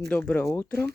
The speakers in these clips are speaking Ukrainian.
Добре утро.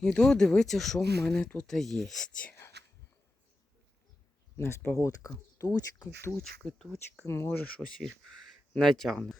Іду дивитися, що в мене тут є. У нас погодка. Тучки, тучки, тучки, може щось і натягне.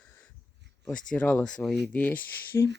Постирала свої вещи.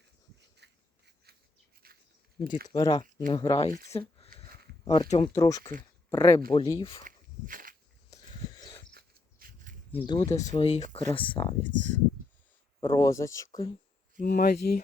Дітвора награється. Артем трошки приболів. Іду до своїх красавиць. Розочки мої.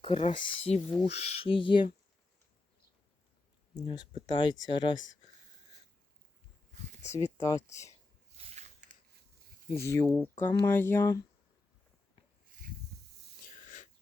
Красивущие. Ось питається раз цвітати. Юка моя.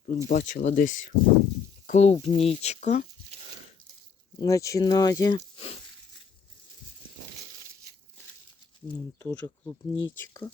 Тут бачила десь клубничка починає. Ну, тоже клубничка.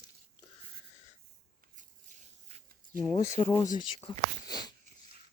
Ну, Ось розочка.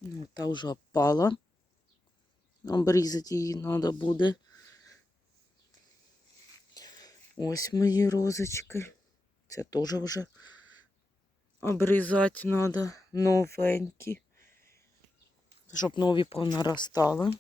Ну, та вже опала. Обрізати її треба буде. Ось мої розочки. Це теж вже обрізати треба новенькі. Щоб нові понаростали.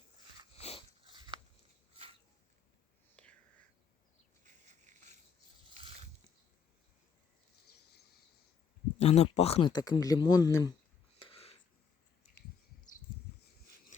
Она пахнет таким лимонным.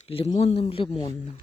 Лимонным, лимонным.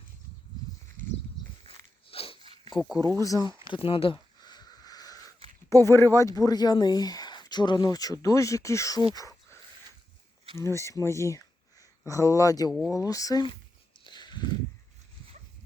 Кукуруза. Тут надо повиривати бур'яни. Вчора ночі дощик ішов. Ось мої гладіолуси.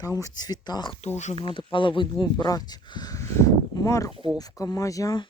Там в цвітах теж треба половину убрати. Морковка моя.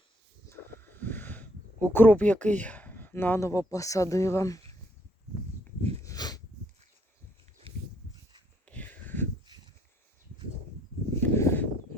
Укроп, який наново посадила.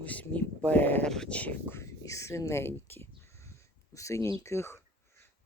Ось мій перчик і синенький. У синеньких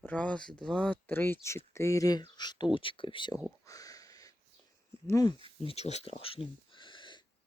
раз, два, три, чотири штучки всього. Ну, нічого страшного.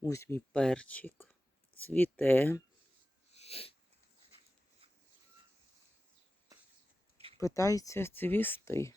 Ось мій перчик. Цвіте. Питається цвісти.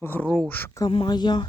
Грушка моя.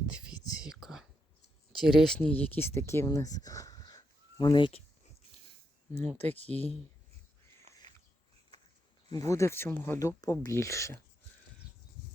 Дивіться, яка. Черешні якісь такі в нас. Вони ну такі. Буде в цьому году побільше.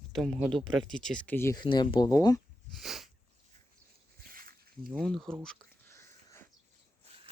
В тому году практично їх не було. І вон грушка.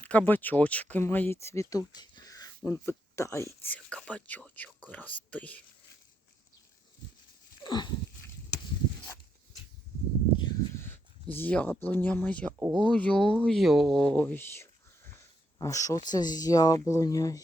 Кабачочки мої цвітуть. Вон питається кабачочок рости. Яблуня моя. Ой-ой-ой. А що це з яблунею?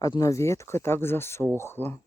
Одна ветка так засохла.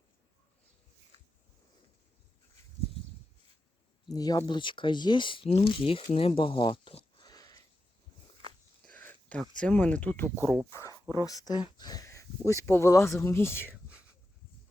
Яблучка є, ну їх небагато. Так, це в мене тут укроп росте. Ось повилазив мій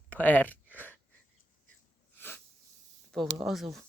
пер. Повилазив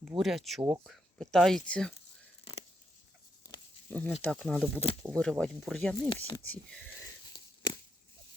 бурячок. Питається. Не так треба буде повиривати бур'яни всі ці.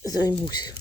Займусь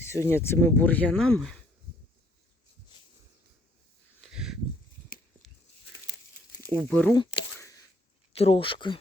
сьогодні цими бур'янами. Уберу трошки.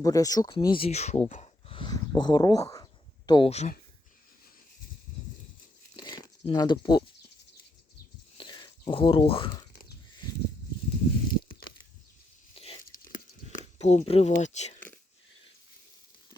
Бурячок мій зійшов. Горох теж. Надо по горох пообривати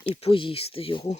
і поїсти його.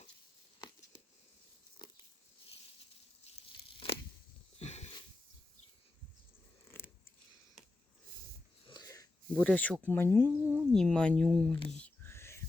Бурячок манюній, манюній.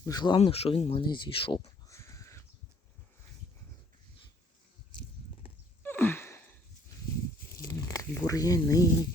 Ж Головне, що він в мене зійшов. Бур'яни.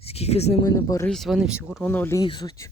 Скільки з ними не борись, вони все одно лізуть.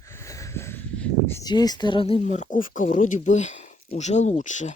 З цієї сторони морковка вроді би уже лучше.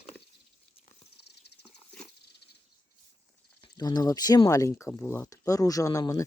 Вона взагалі маленька була, тепер уже вона мене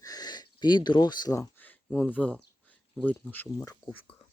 підросла. Вон видно, що морковка.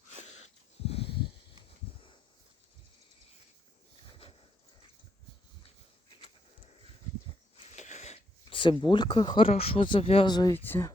Цибулька хорошо зав'язується.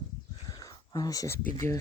А ну зараз підійду,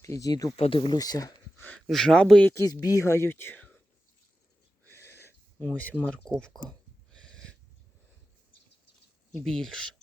підійду, подивлюся. Жаби якісь бігають. Ось морковка. Більше.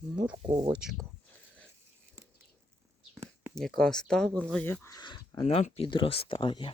Морковочка. Яка ставила я, вона підростає.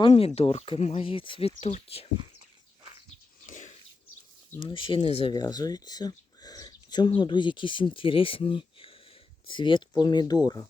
Помідорки мої цвітуть. Ну, ще не зав'язуються. В цьому году якийсь інтересний цвіт помідора.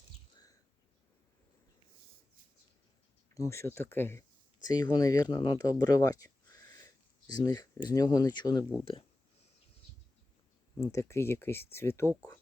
Ну, що таке. Це його, мабуть, треба обривати. З, них, з нього нічого не буде. Такий якийсь цвіток.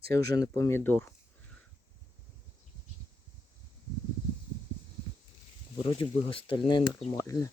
Це вже не помідор. Вроді би остальне нормальне.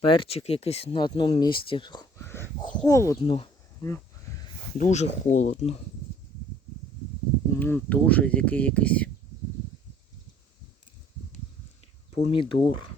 Перчик якийсь на одному місці. Холодно. Ну, Дуже холодно. Ну, Дуже який якийсь помідор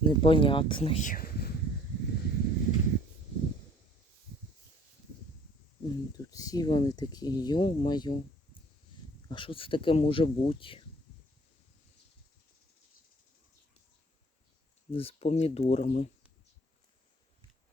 непонятний. Тут всі вони такі, йо-моє. А що це таке може бути? З помідорами.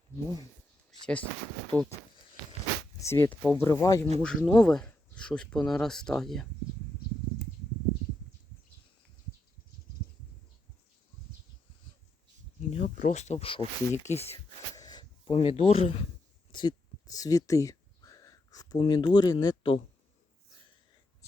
Ну, зараз тут цвіт пообриваю, може нове щось понаростає. Я просто в шокі. Якісь помідори, цвіт, цвіти в помідорі не то.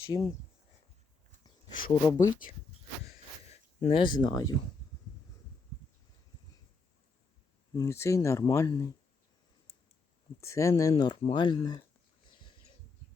Чим що робити, не знаю. Ну, Цей нормальний. Це ненормальне.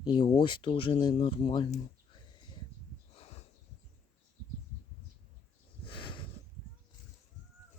І ось теж ненормальне.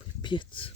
Пипець.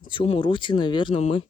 В цьому році, мабуть, ми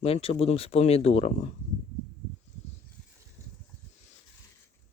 менше будемо з помідорами.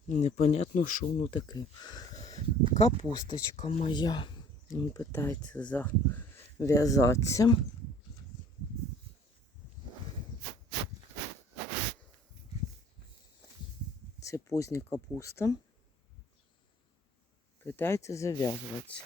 Непонятно, що воно таке. Капусточка моя. Він питається зав'язатися. Це позня капуста. Питається зав'язуватися.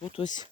Тут ось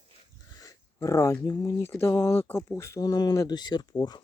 ранню мені давали капусту, вона мене до сих пор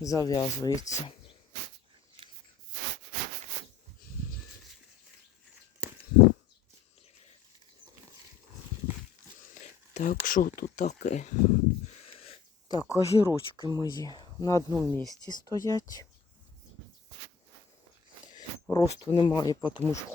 зав'язується. Так, що тут таке? Так, огірочки мої на одному місці стоять. Росту немає, тому що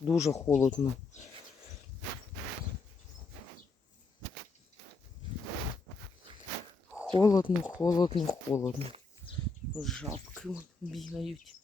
дуже холодно. Холодно, холодно, холодно. Жабки бігають.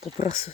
Попрос...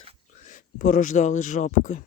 Порождали жабки.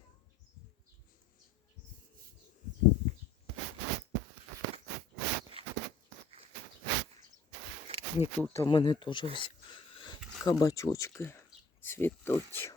І тут у мене теж ось кабачочки цвітуть.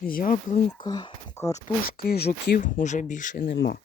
Яблунька, картошки, жуків вже більше нема.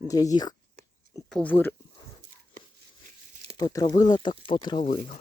Я їх повир... потравила, так потравила.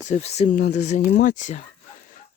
Це всім треба займатися,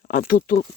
а то то, то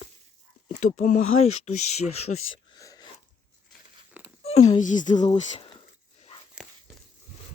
допомагаєш, то ще щось. Їздила ось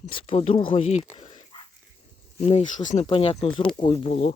з подругою в неї щось непонятно з рукою було.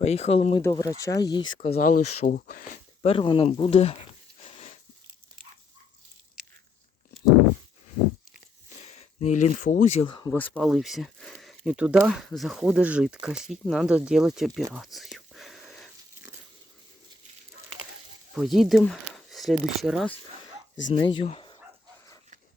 Поїхали ми до врача, їй сказали, що тепер вона буде не лімфоузел воспалився. І туди заходить жидкость. І треба робити операцію. Поїдемо в следующий раз з нею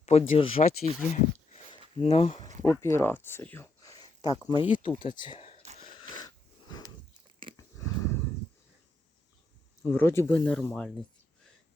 подержати її на операцію. Так, мої тут оці Вроді би нормальний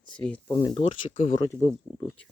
цвіт. Помідорчики вроді би будуть.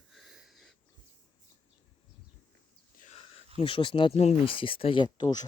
І щось на одному місці стоять теж.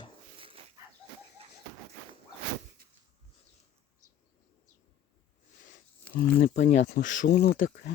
Непонятно, що воно таке.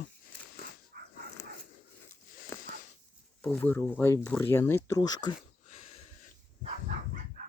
Повирувають бур'яни трошки.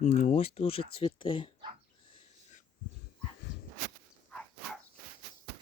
І ось теж цвіте.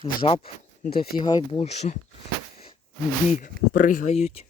Жаб дофіга більше. Бі пригають.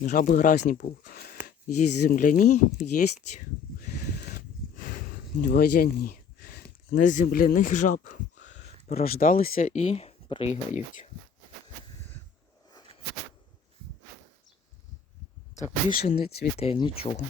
Жаби гразні були. Є земляні, є водяні. На земляних жаб порождалися і пригають. Так більше не цвіте нічого.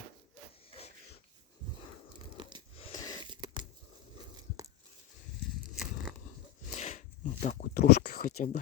Ну так от трошки хоча б.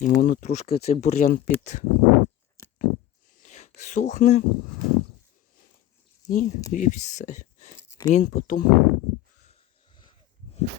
І воно трошки цей бур'ян під сухне. І, і все. Він потім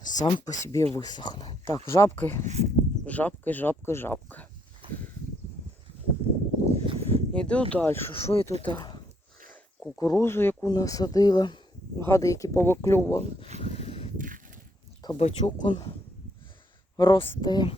сам по собі висохне. Так, жабки, жабки, жабки, жабки. Йду далі. Що я тут? Кукурузу, яку насадила. Гади, які повиклювали. Кабачок он росте.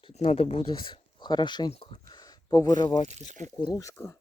Тут треба буде хорошенько повиривати із кукурузка.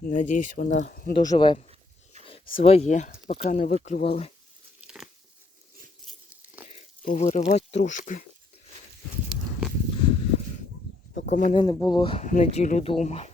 Надіюсь, вона доживе своє, поки не виклювали. Повиривати трошки. Поки мене не було неділю вдома.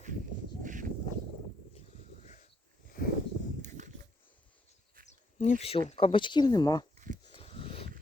І все, кабачків нема.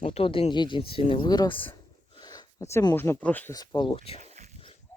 От один єдиний вирос. А це можна просто спалоть.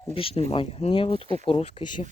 Більш немає. Ні, от кукурузка ще.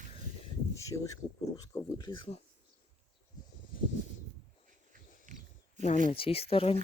Ще ось кукурузка вилізла. А на цій стороні.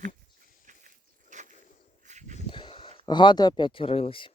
Гади опять рились.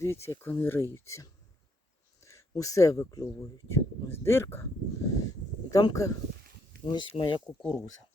Дивіться, як вони риються. Усе виклювують. Ось дирка. І там ось моя кукуруза.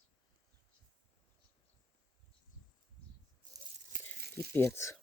Піпець.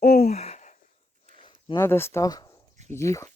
О, надо став їх.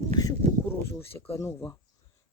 Ну, всю кукурузу ось яка нова.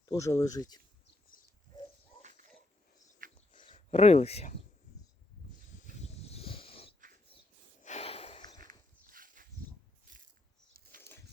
Теж лежить. Рилися.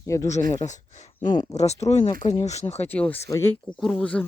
Я дуже не роз... ну, розстроєна, звісно, хотіла своєї кукурузи,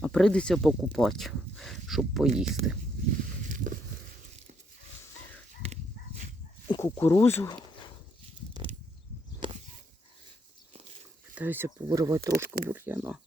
а прийдеться покупати, щоб поїсти. Кукурузу. Питаюся повиривати трошки бур'яна.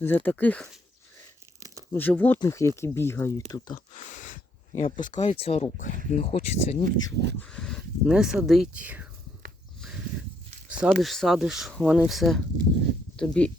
За таких животних, які бігають тут, і опускаються руки. Не хочеться нічого. Не садить. Садиш, садиш, вони все тобі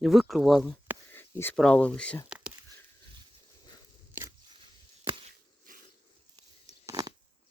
виклювали і справилися.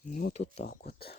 Ну, тут так от.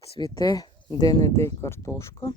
Цвіте де-не-де картошка.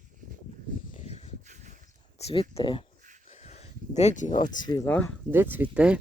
Цвіте. Де оцвіла, де цвіте.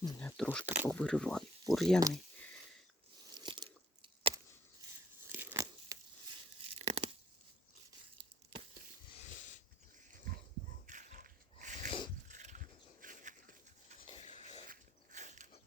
Я трошки повириваю бур'яни.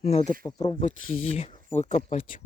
Надо попробувати її викопати.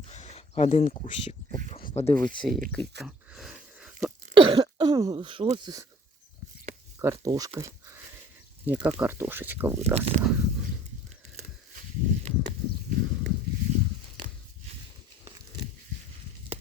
Один кущик. Подивитися, який там. Що це з картошкою? Яка картошечка виросла.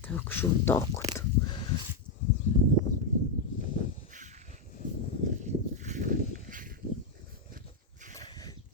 Так що так от.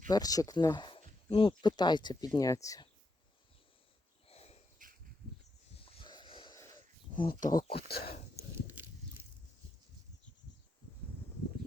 Перчик на... Ну, питається піднятися. Отак от.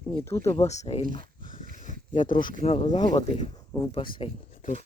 Іду до басейну. Я трошки налила води в басейн, то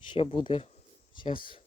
ще буде зараз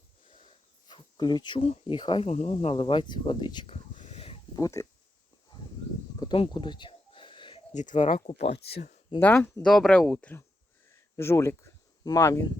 включу і хай воно наливається водичка. Буде. Потім будуть дітвора купатися. Да? Доброе утро. Жулик, мамин.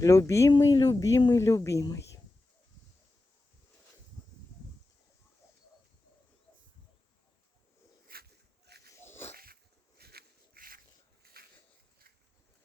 Любимый, любимый, любимый.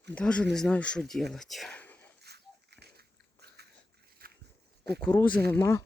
Даже не знаю, що делать. Кукурузи нема.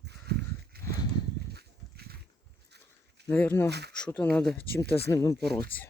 Наверное, що-то треба чим-то з ними боротися.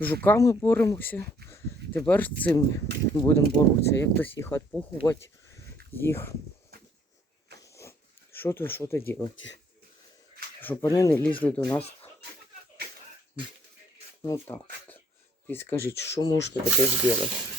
Жуками боремося. Тепер з цими будемо боротися. Як хтось їх відпухувати, їх що-то, що-то робити. Щоб вони не лізли до нас. Ну так от. І скажіть, що можете таке зробити?